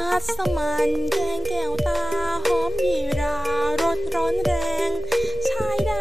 ัสมันแกงแก้วตาหอมยีรารสร้อนแรง ชายใด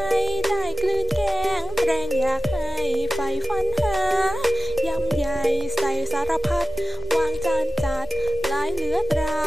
ได้กลืนแกงแรงอยากให้ไฟฟันหายำใหญ่ใส่สารพัดวางจานจัดหลายเหลือตรา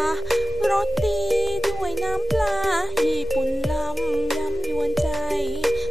รสดีด้วยน้ำปลาญี่ปุ่นลำยำยวนใจ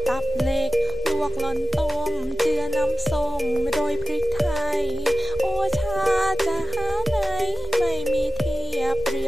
ตับเหล็กลวกหล่อนต้มเจือน้ำส้มโรยพริก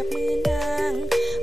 บมือนาง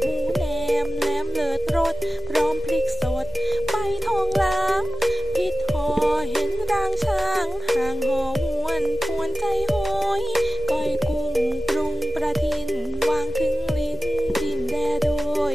หมูแหนมแหลมเลิศรสพร้อมพริกสดใบทองล้างพิษหอเห็นรางช้างห่างหอหวนพวนใจโหยก้อยกุ้งปรุงประทิน วางถึงลิ้นดินแดโดย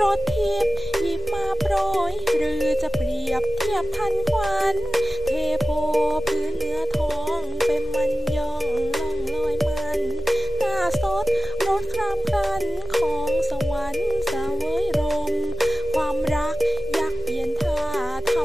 รถทิพย์หยิบมาโปรย หรือจะเปรียบเทียบทันควัน เทโพ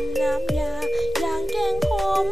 ำน้ำยาอย่างแกงขม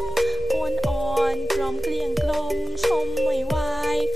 กวนอ่อนกลอมเกลียงกลมชมไม่ไหว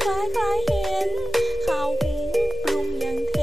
คล้ายคล้ายเห็น ข้าวหุงปรุงอย่างเท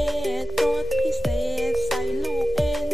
ศรสพิเศษใส่ลูกเอ็น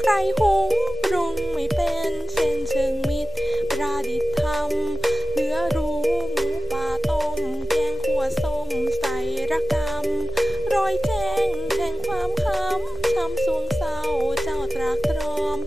ใครหุงปรุงไม่เป็นเช่นเชิงมิตรประดิษฐ์ทำเนื้อรู้หมูป่าต้ม แกงขั่วส้มใส่ระกำรอยแจ้งแห่งความคำช้ำสวงเศร้าเจ้าตรากตรอม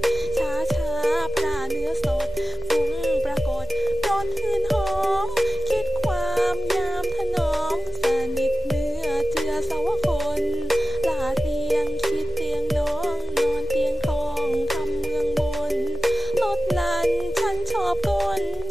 popcorn.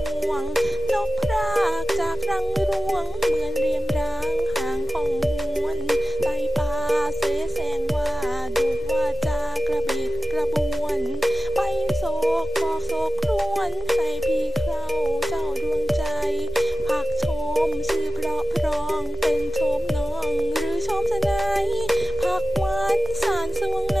ผักหวานสารสวงใน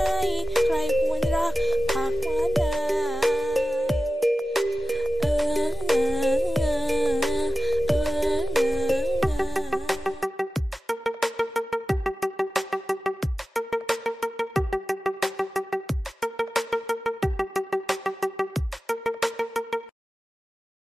ใคร